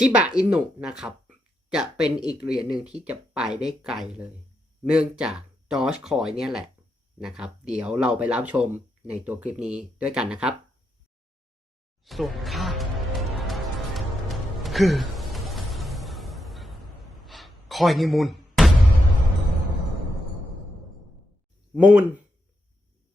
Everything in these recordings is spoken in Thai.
ชิบะอินุนะครับ จะเป็นอีกเหรียญหนึ่งที่จะไปได้ไกลเลย เนื่องจากดอ g คอยเนี่ยแหละนะครับ เดี๋ยวเราไปรับชมในตัวคลิปนี้ด้วยกันนะครับ ส่วนข้าคือ คอยนิมุนมูน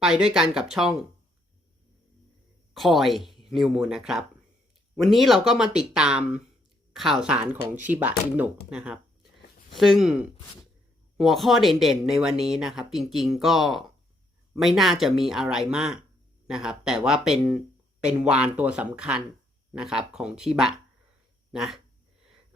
ไปด้วยกันกับช่อง คอยนิวมูนนะครับ วันนี้เราก็มาติดตาม ข่าวสารของชิบะอินุนะครับ ซึ่งหัวข้อเด่นๆในวันนี้นะครับ จริงๆก็ไม่น่าจะมีอะไรมากนะครับ แต่ว่าเป็นเป็นวานตัวสำคัญนะครับของชิบะนะ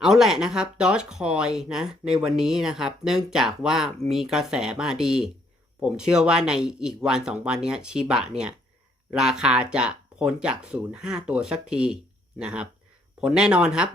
เอาแหละนะครับดอ g คอยนะในวันนี้นะครับ เนื่องจากว่ามีกระแสมาดี ผมเชื่อว่าในอีกวันสองวันเนี้ยชิบะเนี่ยราคาจะพ้นจากศูนย์ห้าตัวสักทีนะครับ ผลแน่นอนครับ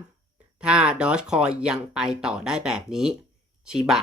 ถ้าดอ g คอยยังไปต่อได้แบบนี้ชิบะ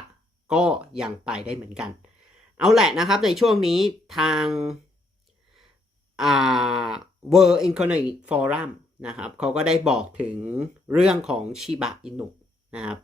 ก็ยังไปได้เหมือนกัน เอาแหละนะครับในช่วงนี้ทางอ่า World Economic Forum นะครับเขาก็ได้บอกถึงเรื่องของชิบะอินุนะครับ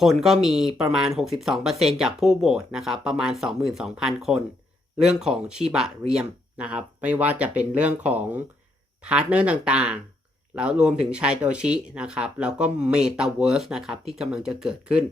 คนก็มีประมาณ 62%จากผู้โหวตนะครับประมาณ 22,000 คน เรื่องของชิบะเรียมนะครับไม่ว่าจะเป็นเรื่องของพาร์ทเนอร์ต่าง แล้วรวมถึงชายโตชินะครับ แล้วก็เมตาเวิร์สนะครับที่กำลังจะเกิดขึ้น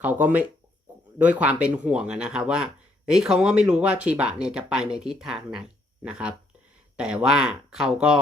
เขาก็ไม่ด้วยความเป็นห่วงนะครับว่าเฮ้ยเขาก็ไม่รู้ว่าชิบะเนี่ยจะไปในทิศทางไหนนะครับ แต่ว่าเขาก็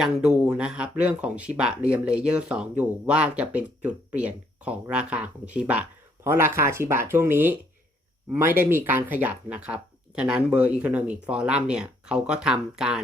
ยังดูนะครับเรื่องของชิบะเรียมเลเยอร์ 2 อยู่ว่าจะเป็นจุดเปลี่ยนของราคาของชิบะ เพราะราคาชิบะช่วงนี้ไม่ได้มีการขยับนะครับ ฉะนั้นเบอร์ Economic Forum เนี่ยเขาก็ทำการ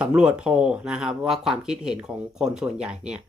สำรวจโพลนะครับว่าความคิดเห็นของคนส่วนใหญ่เนี่ย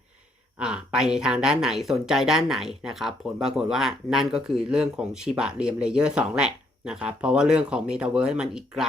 ไปในทางด้านไหนสนใจด้านไหนนะครับ ผลปรากฏว่านั่นก็คือเรื่องของชิบะเรียมเลเยอร์2แหละนะครับ เพราะว่าเรื่องของ Metaverse มันอีกไกล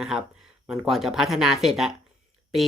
นะครับ มันกว่าจะพัฒนาเสร็จอะปี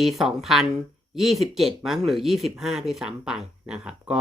2027 มั้งหรือ 25 ด้วยซ้ำไปนะครับ ก็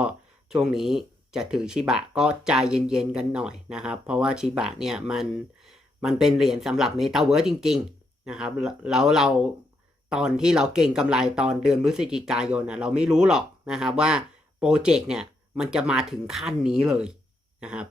ช่วงนี้จะถือชิบะก็ใจเย็นๆกันหน่อยนะครับ เพราะว่าชิบะเนี่ยมันมันเป็นเหรียญสำหรับเมตาเวิร์สจริง ๆ นะครับ แล้วเรา ตอนที่เราเก่งกำไรตอนเดือนพฤศจิกายนนะเราไม่รู้หรอกนะครับว่าโปรเจกต์เนี่ยมันจะมาถึงขั้นนี้เลยนะครับ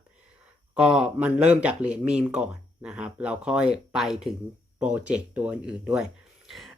ก็มันเริ่มจากเหรียญมีมก่อนนะครับ เราค่อยไปถึงโปรเจกต์ตัวอื่นด้วย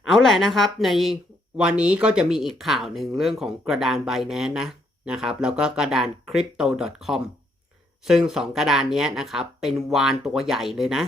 เอาแหละนะครับในวันนี้ก็จะมีอีกข่าวหนึ่งเรื่องของกระดาน b บ n a n c e นะนะครับแล้วก็กระดาน crypto.com ซึ่งสองกระดานนี้นะครับเป็นวานตัวใหญ่เลยนะ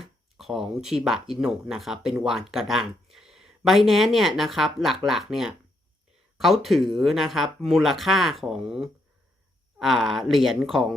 ของชิบะอินโนะนะครับเป็นวานกระดาน b บ n a n c e เนี่ยนะครับหลักๆเนี่ยเขาถือนะครับมูลค่าของอ่าเหรียญของ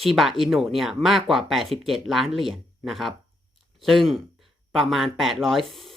ชิบะอินโนเนี่ยมากกว่า 87 ล้านเหรียญนะครับ ซึ่งประมาณ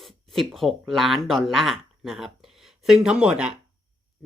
816 ล้านดอลลาร์นะครับ ซึ่งทั้งหมดอะ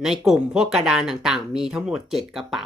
ในกลุ่มพวกกระดานต่างๆ มีทั้งหมด 7 กระเป๋า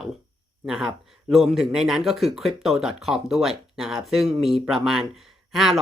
นะครับ รวมถึงในนั้นก็คือ crypto.com ด้วยนะครับ ซึ่งมีประมาณ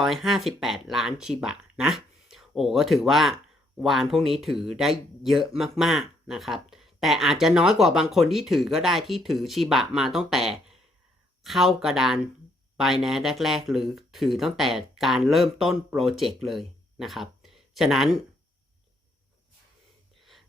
558 ล้านชิบะนะ โอ้ก็ถือว่าวานพวกนี้ถือได้เยอะมากๆนะครับ แต่อาจจะน้อยกว่าบางคนที่ถือก็ได้ที่ถือชิบะมาตั้งแต่เข้ากระดานไบแนแรก ๆ หรือถือตั้งแต่การเริ่มต้นโปรเจกต์เลยนะครับ ฉะนั้น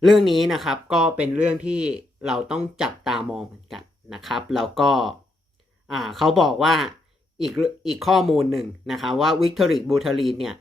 เรื่องนี้นะครับก็เป็นเรื่องที่เราต้องจับตามองเหมือนกันนะครับ แล้วก็อ่าเขาบอกว่าอีกอีกข้อมูลหนึ่งนะครับว่าวิกตอริกบูทารีเนี่ย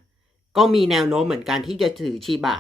ก็มีแนวโน้มเหมือนกันที่จะถือชีบะ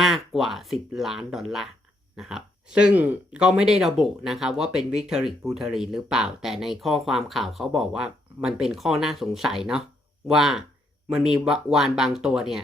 มากกว่า 10 ล้านดอลลาร์นะครับซึ่งก็ไม่ได้ระบุนะครับว่าเป็นวิกตอริกบูทารีหรือเปล่า แต่ในข้อความข่าวเขาบอกว่ามันเป็นข้อน่าสงสัยเนาะว่ามันมีวานบางตัวเนี่ย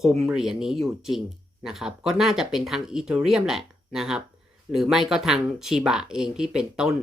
คุมเหรียญนี้อยู่จริงนะครับก็น่าจะเป็นทางอีเทเรียมแหละนะครับหรือไม่ก็ทางชีบะเองที่เป็นต้น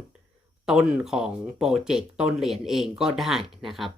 ต้นของโปรเจกต์ต้นเหรียญเองก็ได้นะครับ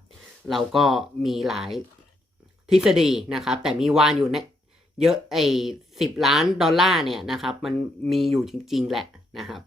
เราก็มีหลาย ทฤษฎีนะครับ แต่มีวานอยู่เนี่ยเยอะไอ้สิบล้านดอลลาร์เนี่ยนะครับมันมีอยู่จริง ๆ แหละนะครับ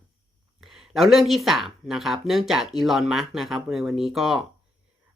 แล้วเรื่องที่สามนะครับเนื่องจากอีลอนมัสนะครับในวันนี้ก็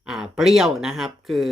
อ่าเปรี้ยวนะครับคือ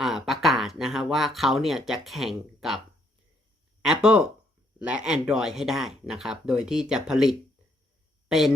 อ่าประกาศนะครับว่าเขาเนี่ยจะแข่งกับ Apple และ Android ให้ได้นะครับ โดยที่จะผลิตเป็น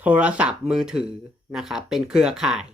โทรศัพท์มือถือนะครับ เป็นเครือข่าย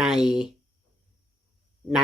ใน ใน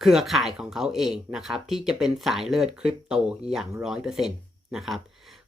เครือข่ายของเขาเองนะครับ ที่จะเป็นสายเลือดคริปโตอย่างร้อยเปอร์เซ็นต์นะครับ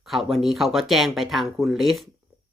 เขาวันนี้เขาก็แจ้งไปทางคุณลิส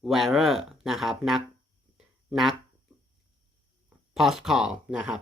เวเรอร์นะครับ นักนัก p o s t call นะครับ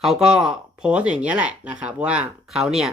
เขาก็โพสต์อย่างนี้แหละนะครับ ว่าเขาเนี่ย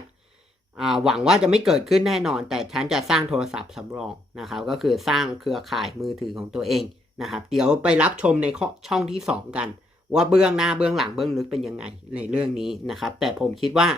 หวังว่าจะไม่เกิดขึ้นแน่นอน แต่ฉันจะสร้างโทรศัพท์สำรองนะครับ ก็คือสร้างเครือข่ายมือถือของตัวเองนะครับ เดี๋ยวไปรับชมในข้อช่องที่ 2 กัน ว่าเบื้องหน้าเบื้องหลังเบื้องลึกเป็นยังไงในเรื่องนี้นะครับ แต่ผมคิดว่า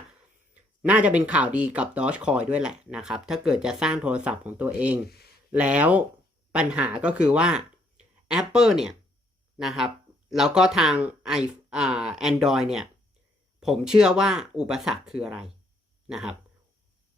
น่าจะเป็นข่าวดีกับ Dogecoin ด้วยแหละนะครับ ถ้าเกิดจะสร้างโทรศัพท์ของตัวเอง แล้วปัญหาก็คือว่า Apple เนี่ยนะครับ แล้วก็ทางไออ่า Android เนี่ย ผมเชื่อว่าอุปสรรคคืออะไรนะครับ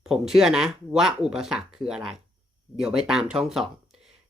ผมเชื่อนะว่าอุปสรรคคืออะไร เดี๋ยวไปตามช่องสอง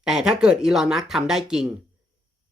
แต่ถ้าเกิดอีลอนมัสทำได้จริง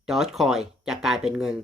d o g e c o i จะกลายเป็นเงิน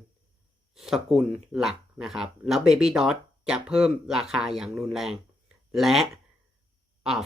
สกุลหลักนะครับ แล้ว Baby Dot จะเพิ่มราคาอย่างรุนแรง และ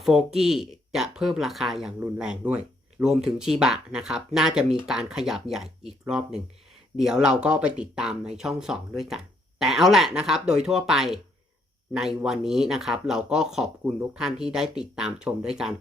โฟกี้จะเพิ่มราคาอย่างรุนแรงด้วย รวมถึงชีบะนะครับ น่าจะมีการขยับใหญ่อีกรอบหนึ่ง เดี๋ยวเราก็ไปติดตามในช่อง 2 ด้วยกัน แต่เอาแหละนะครับ โดยทั่วไปในวันนี้นะครับ เราก็ขอบคุณทุกท่านที่ได้ติดตามชมด้วยกัน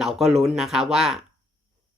เราก็ลุ้นนะครับว่า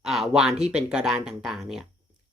อ่าวานที่เป็นกระดานต่างๆ เนี่ย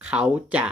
เขาจะ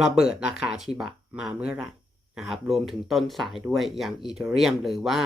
ระเบิดราคาชิบะมาเมื่อไหร่นะครับ รวมถึงต้นสายด้วยอย่างอีเทเรียมหรือว่า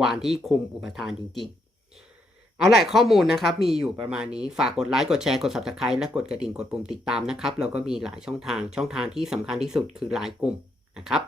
วานที่คุมอุปทานจริงๆ เอาแหละข้อมูลนะครับ มีอยู่ประมาณนี้ฝากกดไลค์กดแชร์กด subscribe และกดกระดิ่งกดปุ่มติดตามนะครับ เราก็มีหลายช่องทางช่องทางที่สำคัญที่สุดคือไลน์กลุ่มนะครับ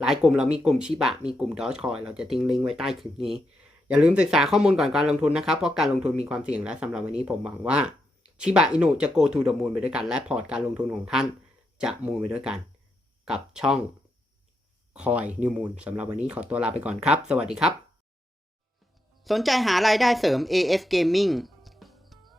ไลน์กลุ่มเรามีกลุ่มชิบะมีกลุ่มดอ g คอยเราจะทิ้งลิงก์ไว้ใต้คลิปนี้อย่าลืมศึกษาข้อมูลก่อนการลงทุนนะครับ เพราะการลงทุนมีความเสี่ยงและสำหรับวันนี้ผมหวังว่าชิบะอินุจะ go to the moon ไปด้วยกันและพอร์ตการลงทุนของท่าน จะมูนไปด้วยกัน กับช่องคอยนิวมูลสำหรับวันนี้ขอตัวลาไปก่อนครับ สวัสดีครับ สนใจหารายได้เสริม AS Gaming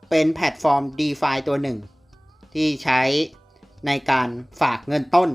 เป็นแพลตฟอร์ม DeFi ตัวหนึ่ง ที่ใช้ในการฝากเงินต้น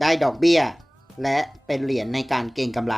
ได้ดอกเบี้ย และเป็นเหรียญในการเก็งกำไร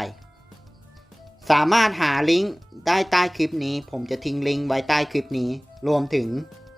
สามารถหาลิงก์ได้ใต้คลิปนี้ ผมจะทิ้งลิงก์ไว้ใต้คลิปนี้ รวมถึง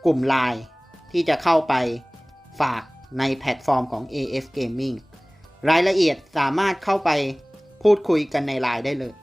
กลุ่ม Line ที่จะเข้าไปฝาก ในแพลตฟอร์มของ AF Gaming รายละเอียดสามารถเข้าไปพูดคุยกันในไลน์ได้เลย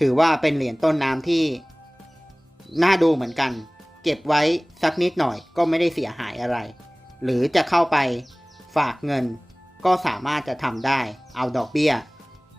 ถือว่าเป็นเหรียญต้นน้ำที่น่าดูเหมือนกัน เก็บไว้สักนิดหน่อยก็ไม่ได้เสียหายอะไร หรือจะเข้าไปฝากเงินก็สามารถจะทำได้ เอาดอกเบี้ย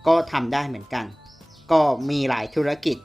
ก็ทำได้เหมือนกัน ก็มีหลายธุรกิจ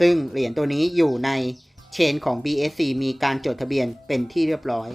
ซึ่งเหรียญตัวนี้อยู่ในเชนของ BSC มีการจดทะเบียนเป็นที่เรียบร้อย